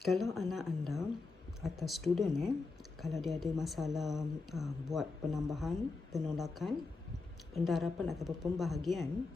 Kalau anak anda atau student eh, kalau dia ada masalah uh, buat penambahan, penolakan, pendarapan ataupun pembahagian,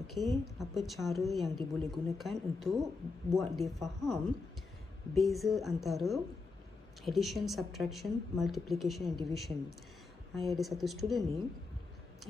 okey, apa cara yang dia boleh gunakan untuk buat dia faham beza antara addition, subtraction, multiplication and division. Saya ada satu student ni,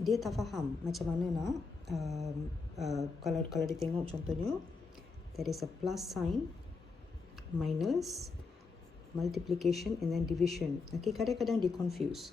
dia tak faham macam mana nak um, uh, kalau kalau dia tengok contohnya there is a plus sign minus multiplication and then division. Okay, kadang-kadang dia confuse.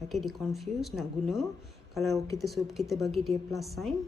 Okay, dia confuse nak guna kalau kita suruh kita bagi dia plus sign,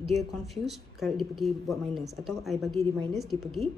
dia confuse kalau dia pergi buat minus atau I bagi dia minus dia pergi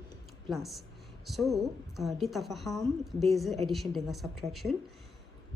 plus. So, uh, dia tak faham beza addition dengan subtraction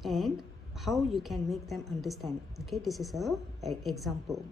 and how you can make them understand. Okay, this is a, a example.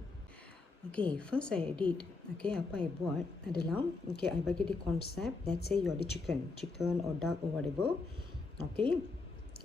Okay, first I edit. Okay, apa I buat adalah, okay, I bagi dia konsep, let's say you ada chicken, chicken or duck or whatever. Okay,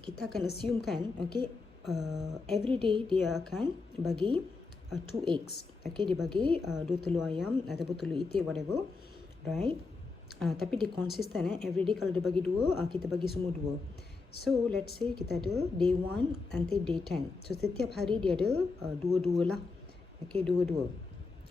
kita akan assume kan, okay, uh, every day dia akan bagi uh, two eggs. Okay, dia bagi uh, dua telur ayam ataupun telur itik, whatever. Right? Uh, tapi dia consistent eh, every day kalau dia bagi dua, uh, kita bagi semua dua. So, let's say kita ada day 1 until day 10. So, setiap hari dia ada uh, dua-dua lah. Okay, dua-dua.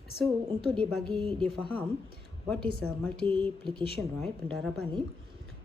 So untuk dia bagi dia faham what is a multiplication right pendaraban ni.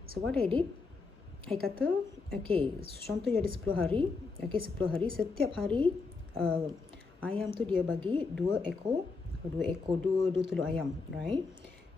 So what I did I kata okay contoh dia ada 10 hari okay 10 hari setiap hari uh, ayam tu dia bagi 2 ekor 2 ekor 2 2 telur ayam right.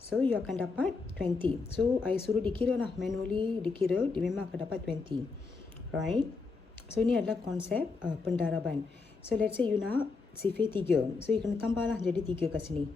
So you akan dapat 20. So I suruh dikira lah manually dikira dia memang akan dapat 20. Right. So ini adalah konsep uh, pendaraban. So let's say you nak sifir 3. So you kena tambah lah jadi 3 kat sini.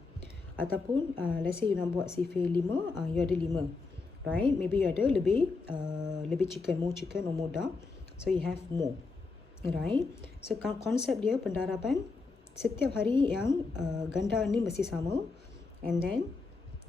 Ataupun uh, let's say you nak buat sifir 5, uh, you ada 5. Right? Maybe you ada lebih uh, lebih chicken, more chicken or more duck. So you have more. Right? So konsep dia pendaraban setiap hari yang uh, ganda ni mesti sama and then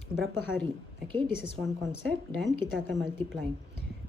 berapa hari. Okay, this is one concept dan kita akan multiply.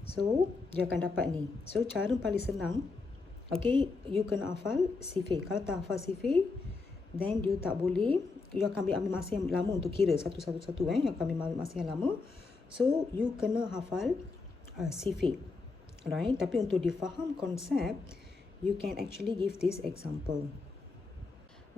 So, dia akan dapat ni. So, cara paling senang Okay, you kena hafal sifir. Kalau tak hafal sifir, then you tak boleh, you akan ambil, masa yang lama untuk kira satu-satu-satu eh. You akan ambil masa yang lama. So, you kena hafal uh, sifir. Right? Tapi untuk difaham konsep, you can actually give this example.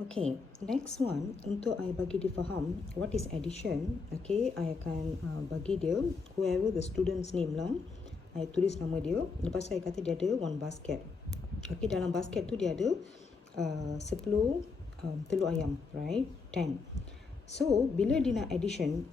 Okay, next one untuk I bagi dia faham what is addition. Okay, I akan uh, bagi dia whoever the student's name lah. I tulis nama dia. Lepas saya kata dia ada one basket. Okey dalam basket tu dia ada uh, 10 um, telur ayam, right? 10. So, bila dia nak addition,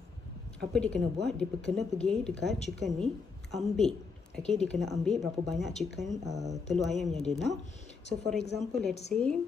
apa dia kena buat? Dia kena pergi dekat chicken ni, ambil. Okey, dia kena ambil berapa banyak chicken uh, telur ayam yang dia nak. So, for example, let's say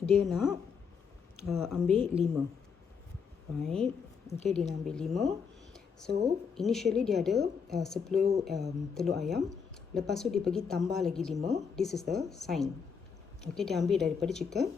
dia nak uh, ambil 5. Right? Okey, dia nak ambil 5. So, initially dia ada uh, 10 um, telur ayam. Lepas tu dia pergi tambah lagi 5. This is the sign. Okay, dia ambil daripada chicken.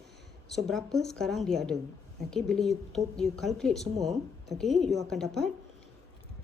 So, berapa sekarang dia ada? Okay, bila you tot, you calculate semua, okay, you akan dapat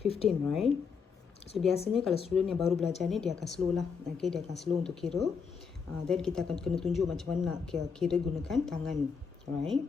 15, right? So, biasanya kalau student yang baru belajar ni, dia akan slow lah. Okay, dia akan slow untuk kira. Uh, then, kita akan kena tunjuk macam mana nak kira, kira gunakan tangan. Right?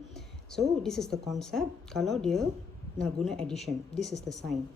So, this is the concept. Kalau dia nak guna addition, this is the sign.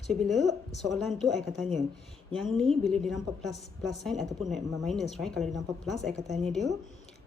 So bila soalan tu saya akan tanya, yang ni bila dia nampak plus plus sign ataupun minus right? Kalau dia nampak plus saya akan tanya dia,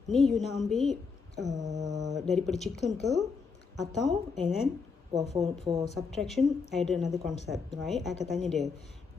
ni you nak ambil uh, daripada chicken ke atau and then well, for for subtraction I ada another concept right? Saya akan tanya dia,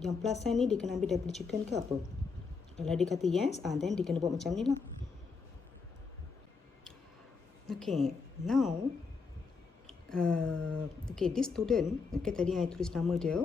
yang plus sign ni dia kena ambil daripada chicken ke apa? Kalau dia kata yes, ah then dia kena buat macam ni lah. Okay, now uh, okay, this student, okay, tadi saya tulis nama dia.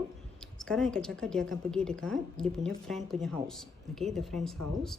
Sekarang saya akan cakap dia akan pergi dekat dia punya friend punya house. Okay, the friend's house.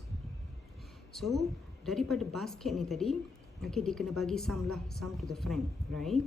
So, daripada basket ni tadi, okay, dia kena bagi some lah, some to the friend, right?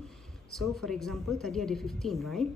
So, for example, tadi ada 15, right?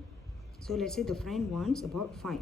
So, let's say the friend wants about 5.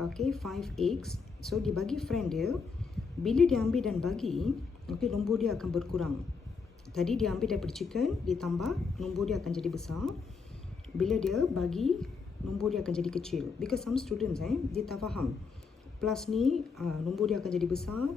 Okay, 5 eggs. So, dia bagi friend dia, bila dia ambil dan bagi, okay, nombor dia akan berkurang. Tadi dia ambil daripada chicken, dia tambah, nombor dia akan jadi besar. Bila dia bagi, nombor dia akan jadi kecil. Because some students, eh, dia tak faham. Plus ni, uh, nombor dia akan jadi besar.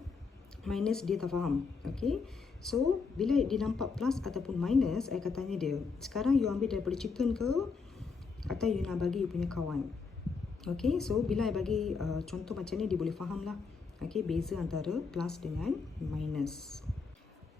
Minus, dia tak faham. Okay. So, bila dia nampak plus ataupun minus, saya akan tanya dia, sekarang you ambil daripada chicken ke? Atau you nak bagi you punya kawan? Okay, so bila I bagi uh, contoh macam ni dia boleh faham lah. Okay, beza antara plus dengan minus.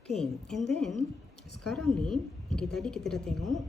Okay, and then sekarang ni, okay, tadi kita dah tengok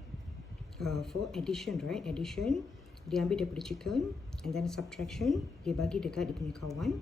uh, for addition, right? Addition, dia ambil daripada chicken and then subtraction, dia bagi dekat dia punya kawan.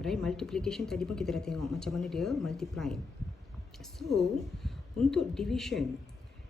Right, multiplication tadi pun kita dah tengok macam mana dia multiply. So, untuk division,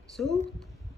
so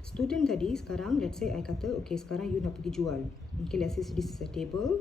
student tadi sekarang let's say I kata okay sekarang you nak pergi jual okay let's say this is a table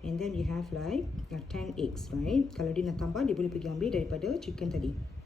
and then you have like uh, 10 eggs right kalau dia nak tambah dia boleh pergi ambil daripada chicken tadi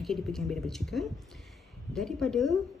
okay dia pergi ambil daripada chicken. Daripada 10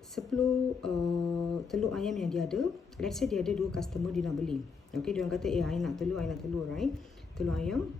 uh, telur ayam yang dia ada let's say dia ada dua customer dia nak beli. Okay dia orang kata eh I nak telur I nak telur right? Telur ayam.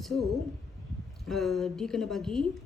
So uh, dia kena bagi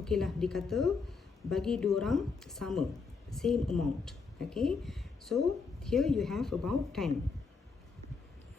okay lah dia kata bagi dua orang sama same amount. Okay so here you have about 10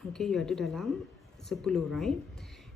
okay you ada dalam 10 right?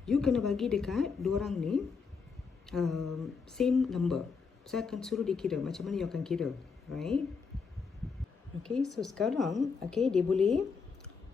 You kena bagi dekat dua orang ni um, same number. Saya akan suruh dia kira macam mana you akan kira right? Okay so sekarang okay dia boleh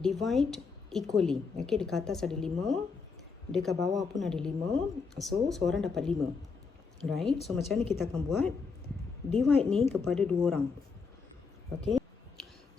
divide equally. Okay dekat atas ada 5 dekat bawah pun ada 5 so seorang dapat 5 right so macam ni kita akan buat? Divide ni kepada dua orang. Okay.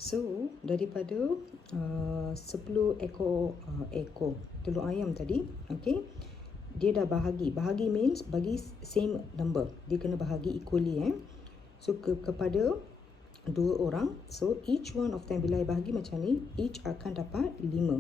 So, daripada uh, 10 ekor uh, ekor telur ayam tadi, okay, dia dah bahagi. Bahagi means bagi same number. Dia kena bahagi equally. Eh. So, ke, kepada dua orang. So, each one of them bila bahagi macam ni, each akan dapat lima.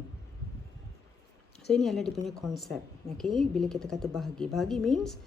So, ini adalah dia punya konsep. Okay, bila kita kata bahagi. Bahagi means,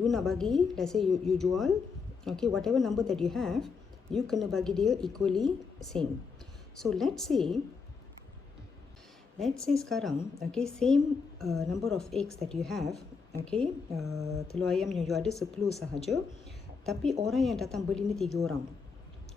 you nak bagi, let's say you, you jual okay whatever number that you have you kena bagi dia equally same so let's say let's say sekarang okay same uh, number of eggs that you have okay uh, telur ayam yang you ada 10 sahaja tapi orang yang datang beli ni 3 orang.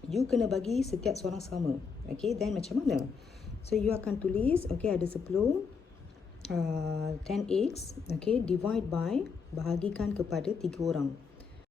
You kena bagi setiap seorang sama okay then macam mana? So you akan tulis okay ada 10 uh, 10 eggs okay divide by bahagikan kepada 3 orang